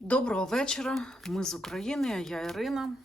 Доброго вечора. Ми з України, я Ірина.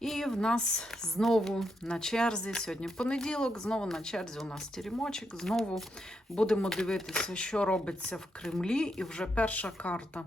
І в нас знову на черзі, сьогодні понеділок, знову на черзі у нас тірімочок. Знову будемо дивитися, що робиться в Кремлі. І вже перша карта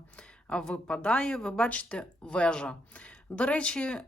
випадає. Ви бачите, вежа. До речі, е,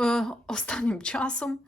е, останнім часом,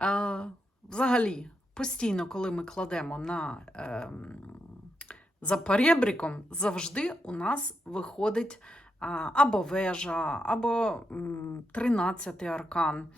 е, взагалі, постійно, коли ми кладемо на. За перебріком завжди у нас виходить або вежа, або 13-й аркан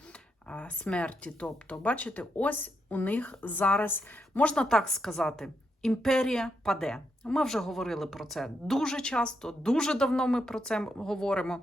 смерті. Тобто, бачите, ось у них зараз, можна так сказати, імперія паде. Ми вже говорили про це дуже часто, дуже давно ми про це говоримо.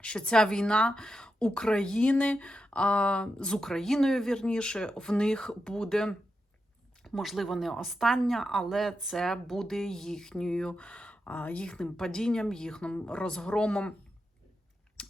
Що ця війна України з Україною вірніше, в них буде можливо, не остання, але це буде їхньою, їхнім падінням, їхнім розгромом.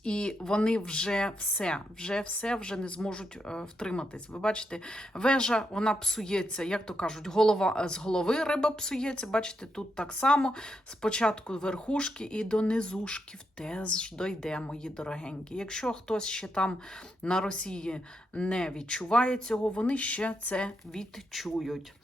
І вони вже все, вже все вже не зможуть е, втриматись. Ви бачите, вежа вона псується, як то кажуть, голова з голови риба псується. Бачите, тут так само спочатку верхушки і до низушків теж дойде, мої дорогенькі. Якщо хтось ще там на Росії не відчуває цього, вони ще це відчують.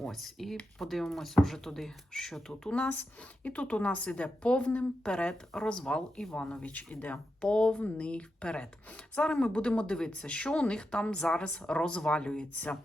Ось, і подивимося вже туди, що тут у нас. І тут у нас іде повним вперед розвал Іванович іде. Повний вперед. Зараз ми будемо дивитися, що у них там зараз розвалюється.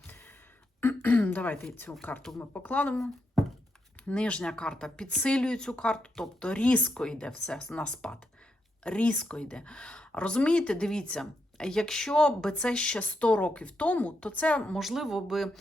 Давайте цю карту ми покладемо. Нижня карта підсилює цю карту, тобто різко йде все на спад. Різко йде. Розумієте, дивіться, якщо би це ще 100 років тому, то це можливо би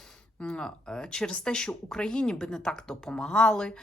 через те, що Україні би не так допомагали. е,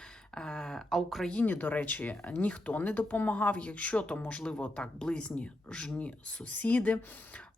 А Україні, до речі, ніхто не допомагав. Якщо то, можливо, так близні жні сусіди.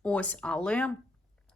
Ось, але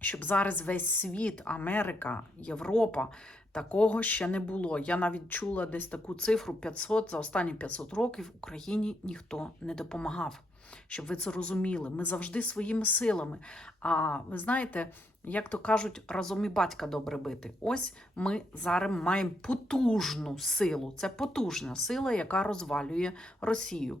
щоб зараз весь світ, Америка, Європа. Такого ще не було. Я навіть чула десь таку цифру 500 за останні 500 років Україні ніхто не допомагав. Щоб ви це розуміли, ми завжди своїми силами. А ви знаєте, як то кажуть, разом і батька добре бити. Ось ми зараз маємо потужну силу. Це потужна сила, яка розвалює Росію.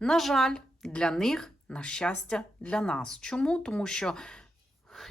На жаль, для них, на щастя, для нас. Чому? Тому що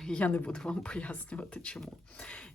я не буду вам пояснювати, чому.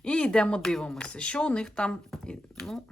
І йдемо дивимося, що у них там. Ну,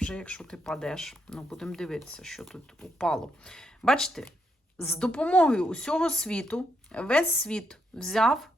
вже якщо ти падеш, ну будемо дивитися, що тут упало. Бачите, з допомогою усього світу весь світ взяв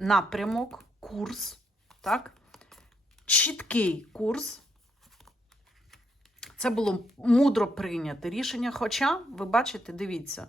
напрямок, курс, так? чіткий курс. Це було мудро прийняте рішення. Хоча, ви бачите, дивіться,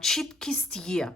чіткість є.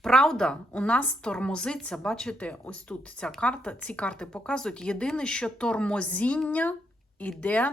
Правда, у нас тормозиться, бачите, ось тут ця карта, ці карти показують. Єдине, що тормозіння іде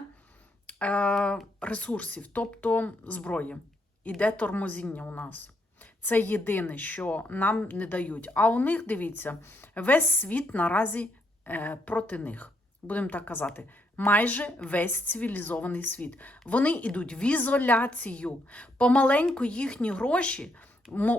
е, ресурсів, тобто зброї. Іде тормозіння у нас. Це єдине, що нам не дають. А у них, дивіться, весь світ наразі е, проти них. Будемо так казати. Майже весь цивілізований світ. Вони йдуть в ізоляцію. Помаленьку їхні гроші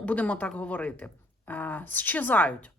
будемо так говорити, е, щезають.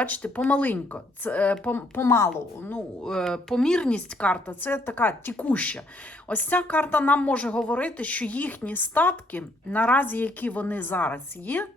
Бачите, помаленько, це, е, помалу. Ну, е, помірність карта це така тікуща. Ось ця карта нам може говорити, що їхні статки, наразі, які вони зараз є,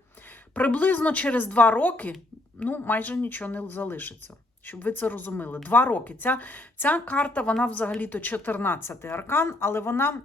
приблизно через два роки ну, майже нічого не залишиться. Щоб ви це розуміли. Два роки. Ця, ця карта, вона взагалі-то 14-й аркан, але вона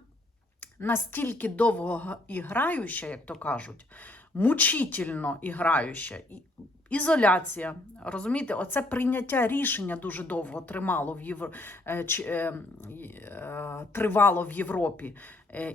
настільки довго іграюча, як то кажуть, мучительно. І- Ізоляція, розумієте, оце прийняття рішення дуже довго тримало в Євро... е, е, е, тривало в Європі,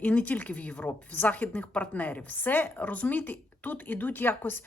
і не тільки в Європі, в західних партнерів. Все розумієте, тут ідуть якось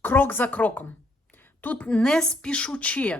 крок за кроком. Тут не спішучи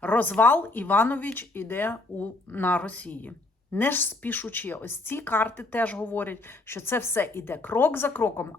розвал Іванович іде у, на Росії. Не спішучи. Ось ці карти теж говорять, що це все іде крок за кроком,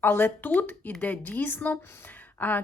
але тут іде дійсно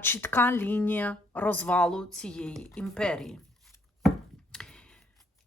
чітка лінія розвалу цієї імперії.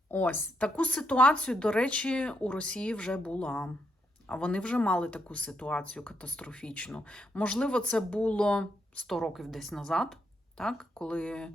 Ось таку ситуацію, до речі, у Росії вже була. А вони вже мали таку ситуацію катастрофічну. Можливо, це було 100 років десь назад, так? коли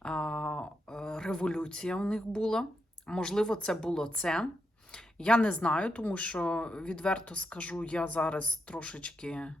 а, е, революція у них була. Можливо, це було це. Я не знаю, тому що відверто скажу, я зараз трошечки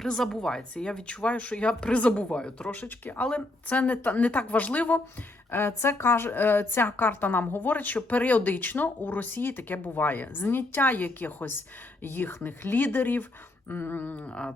призабувається. Я відчуваю, що я призабуваю трошечки, але це не, не так важливо. Е, Це е, ця карта нам говорить, що періодично у Росії таке буває. Зняття якихось їхніх лідерів, е,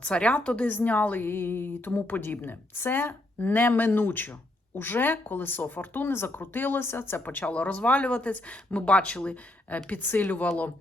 царя туди зняли і тому подібне. Це неминучо. Уже колесо фортуни закрутилося, це почало розвалюватись. Ми бачили, підсилювало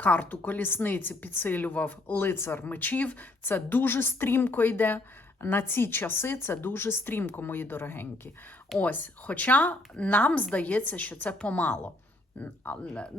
карту колісниці, підсилював лицар мечів. Це дуже стрімко йде. На ці часи це дуже стрімко, мої дорогенькі. Ось, хоча нам здається, що це помало.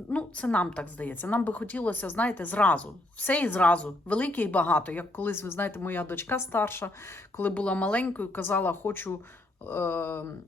Ну, це нам так здається. Нам би хотілося, знаєте, зразу, все і зразу, велике і багато. Як колись, ви знаєте, моя дочка старша, коли була маленькою, казала, хочу е,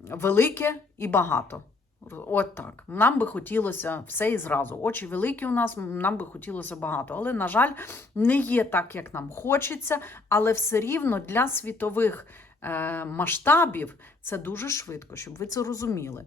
велике і багато. От так. Нам би хотілося все і зразу. Очі великі у нас, нам би хотілося багато. Але, на жаль, не є так, як нам хочеться, але все рівно для світових е, масштабів це дуже швидко, щоб ви це розуміли.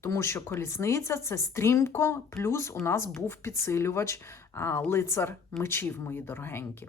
Тому що колісниця це стрімко, плюс у нас був підсилювач а, лицар мечів, мої дорогенькі.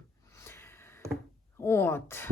От.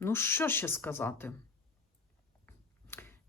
Ну, що ще сказати?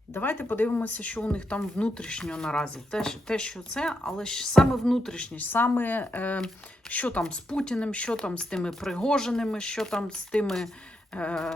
Давайте подивимося, що у них там внутрішньо наразі. Те, те що це, але ж саме внутрішність, саме е, що там з Путіним, що там з тими Пригожинами, що там з тими е,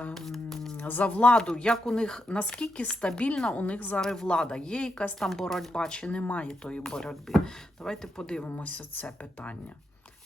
за владу, як у них, наскільки стабільна у них зараз влада? Є якась там боротьба чи немає тої боротьби? Давайте подивимося це питання.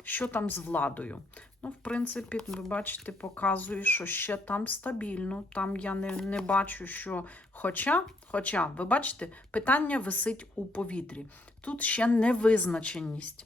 Що там з владою? Ну, в принципі, ви бачите, показує, що ще там стабільно. Там я не, не бачу, що. Хоча, хоча, ви бачите, питання висить у повітрі. Тут ще невизначеність.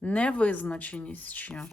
Невизначеність ще.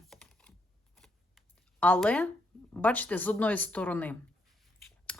Але, бачите, з одної сторони,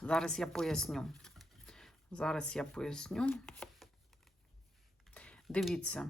зараз я поясню. Зараз я поясню. Дивіться.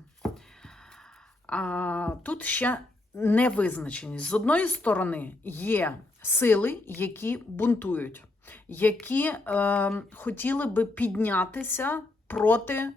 А, тут ще невизначеність. З одної сторони є сили, які бунтують, які е, хотіли би піднятися проти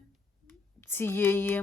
цієї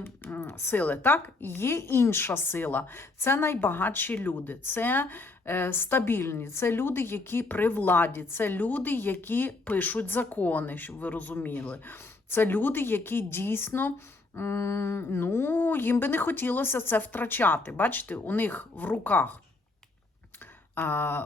сили. Так? Є інша сила, це найбагатші люди, це е, стабільні, це люди, які при владі, це люди, які пишуть закони, щоб ви розуміли. Це люди, які дійсно. Ну, їм би не хотілося це втрачати. Бачите, у них в руках,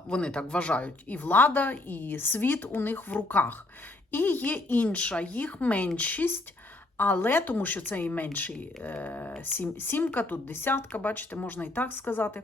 вони так вважають, і влада, і світ у них в руках. І є інша, їх меншість, але тому що це і менший е, сім, сімка, тут десятка, бачите, можна і так сказати.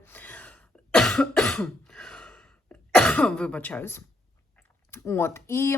Вибачаюсь. От, і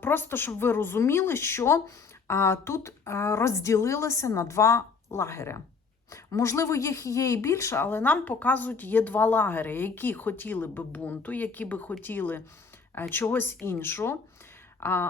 просто щоб ви розуміли, що тут а, розділилося на два лагеря. Можливо, їх є і більше, але нам показують, є два лагеря, які хотіли би бунту, які би хотіли е, чогось іншого.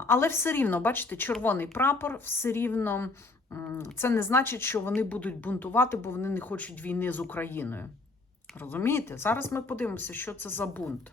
Але все рівно, бачите, червоний прапор, все рівно це не значить, що вони будуть бунтувати, бо вони не хочуть війни з Україною. Розумієте? Зараз ми подивимося, що це за бунт.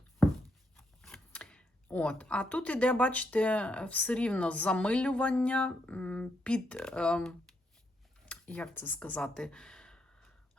От, а тут іде, бачите, все рівно замилювання під, е, як це сказати,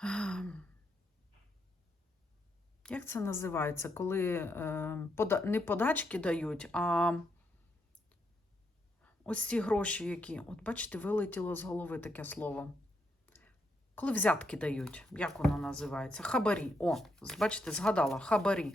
Ем, як це називається, коли е, пода, не подачки дають, а ось ці гроші, які, от бачите, вилетіло з голови таке слово. Коли взятки дають, як воно називається? Хабарі. О, бачите, згадала, хабарі.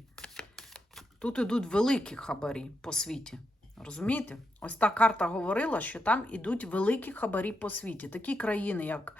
Тут ідуть великі хабарі по світі. Розумієте? Ось та карта говорила, що там ідуть великі хабарі по світі. Такі країни, як,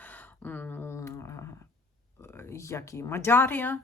як і Мадярія,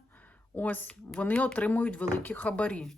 ось, вони отримують великі хабарі.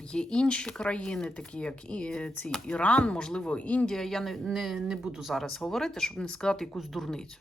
Є інші країни, такі як і, ці, Іран, можливо, Індія. Я не, не, не буду зараз говорити, щоб не сказати якусь дурницю.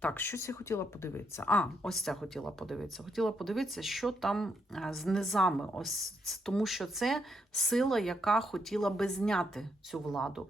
Так, щось я хотіла подивитися. А, ось це хотіла подивитися. Хотіла подивитися, що там е, з низами. Ось тому що це сила, яка хотіла би зняти цю владу.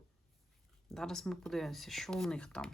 Зараз ми подивимося, що у них там.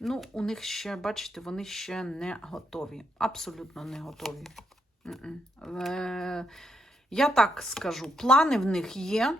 Ну, у них ще, бачите, вони ще не готові. Абсолютно не готові. Е, Я так скажу, плани в них є.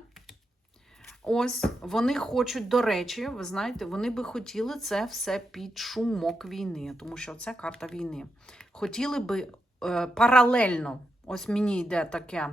Ось вони хочуть, до речі, ви знаєте, вони би хотіли це все під шумок війни, тому що це карта війни. Хотіли би е, паралельно, ось мені йде таке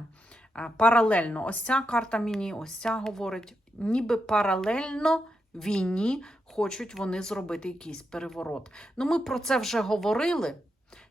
е, паралельно. Ось ця карта мені, ось ця говорить, ніби паралельно війні хочуть вони зробити якийсь переворот. Ну, ми про це вже говорили.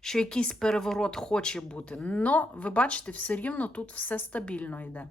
Що якийсь переворот хоче бути. Но ви бачите, все рівно тут все стабільно йде.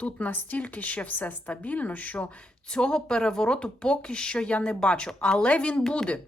Тут настільки ще все стабільно, що цього перевороту поки що я не бачу. Але він буде.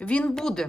Він буде.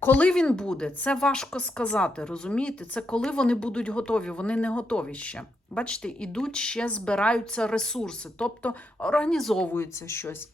Коли він буде, це важко сказати, розумієте? Це коли вони будуть готові, вони не готові ще. Бачите, ідуть ще збираються ресурси, тобто організовується щось.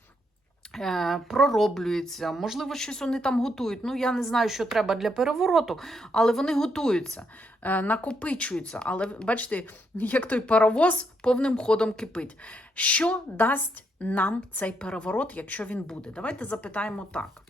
е, Пророблюється, можливо, щось вони там готують. Ну, я не знаю, що треба для перевороту, але вони готуються, накопичуються. Але бачите, як той паровоз повним ходом кипить. Що дасть нам цей переворот, якщо він буде? Давайте запитаємо так.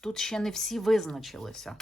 Тут ще не всі визначилися.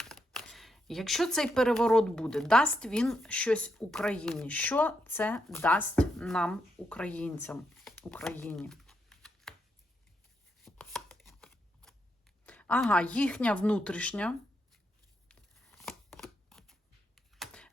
Якщо цей переворот буде, дасть він щось Україні. Що це дасть нам, українцям, Україні? Ага, їхня внутрішня.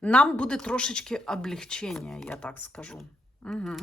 Нам буде трошечки облегчення, я так скажу. Угу.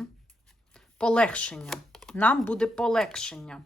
Полегшення. Нам буде полегшення.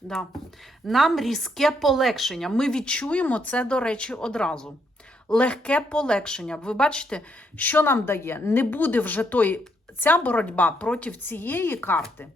Да. Нам різке полегшення. Ми відчуємо це, до речі, одразу. Легке полегшення. Ви бачите, що нам дає? Не буде вже той, ця боротьба проти цієї карти.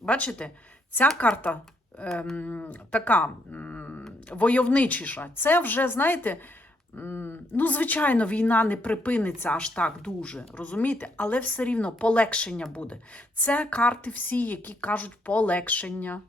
Бачите, ця карта ем, така м, войовничіша. Це вже, знаєте, ну, звичайно, війна не припиниться аж так дуже, розумієте? Але все рівно полегшення буде. Це карти всі, які кажуть полегшення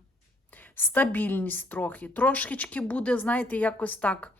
стабільність трохи. Трошечки буде, знаєте, якось так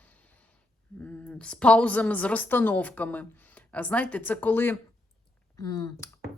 з паузами, з розстановками. Знаєте, це коли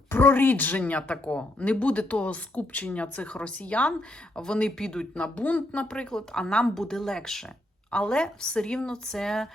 прорідження такого. Не буде того скупчення цих росіян, вони підуть на бунт, наприклад, а нам буде легше. Але все рівно це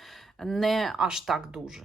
не аж так дуже.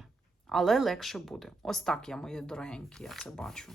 Але легше буде. Ось так я, мої дорогенькі, я це бачу.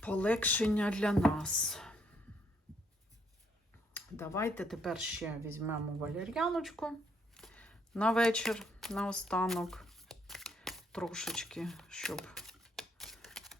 Полегшення для нас. Давайте тепер ще візьмемо валер'яночку на вечір, на останок, трошечки, щоб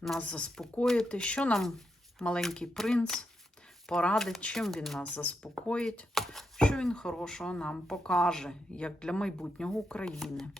нас заспокоїти. Що нам маленький принц порадить, чим він нас заспокоїть, що він хорошого нам покаже, як для майбутнього України.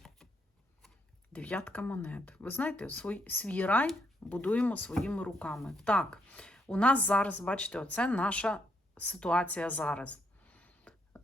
Дев'ятка монет. Ви знаєте, свій, свій рай будуємо своїми руками. Так, у нас зараз, бачите, оце наша ситуація зараз.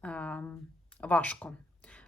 Ем, важко.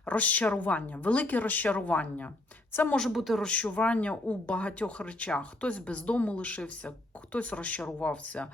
Розчарування, велике розчарування. Це може бути розчарування у багатьох речах. Хтось без дому лишився, хтось розчарувався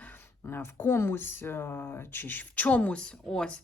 в комусь е, чи в чомусь, ось,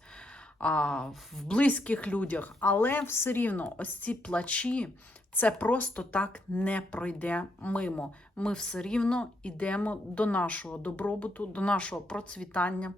в близьких людях. Але все рівно ось ці плачі. Це просто так не пройде мимо. Ми все рівно йдемо до нашого добробуту, до нашого процвітання.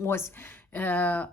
Ось е,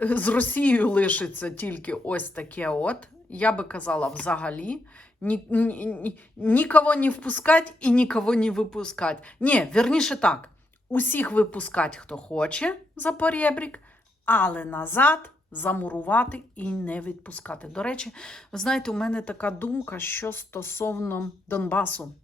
з Росією лишиться тільки ось таке от. Я би казала, взагалі, ні, ні, ні, нікого не впускать і нікого не випускать. Ні, верніше так, усіх випускать, хто хоче за поребрік, але назад замурувати і не відпускати. До речі, ви знаєте, у мене така думка, що стосовно Донбасу.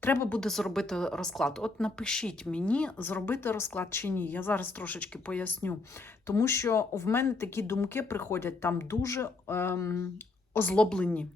Треба буде зробити розклад. От напишіть мені, зробити розклад чи ні. Я зараз трошечки поясню. Тому що в мене такі думки приходять там дуже ем, озлоблені.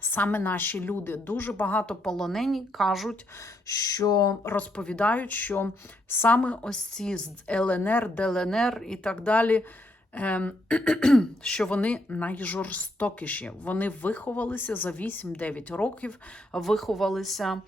Саме наші люди, дуже багато полонені кажуть, що розповідають, що саме ось ці з ЛНР, ДЛНР і так далі, ем, що вони найжорстокіші. Вони виховалися за 8-9 років, виховалися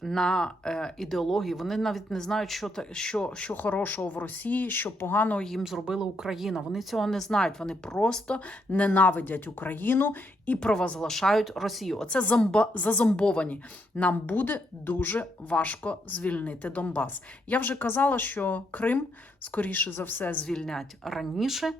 на е, ідеології. Вони навіть не знають, що, що, що хорошого в Росії, що поганого їм зробила Україна. Вони цього не знають. Вони просто ненавидять Україну і провозглашають Росію. Оце зомба, зазомбовані. Нам буде дуже важко звільнити Донбас. Я вже казала, що Крим, скоріше за все, звільнять раніше.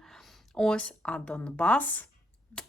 Ось, а Донбас,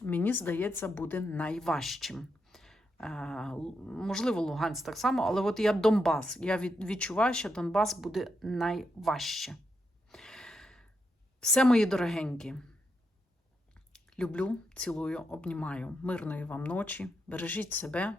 мені здається, буде найважчим. Е, Можливо, Луганськ так само, але от я Донбас. Я відчуваю, що Донбас буде найважче. Все, мої дорогенькі. Люблю, цілую, обнімаю. Мирної вам ночі. Бережіть себе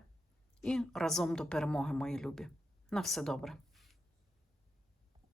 і разом до перемоги, мої любі. На все добре.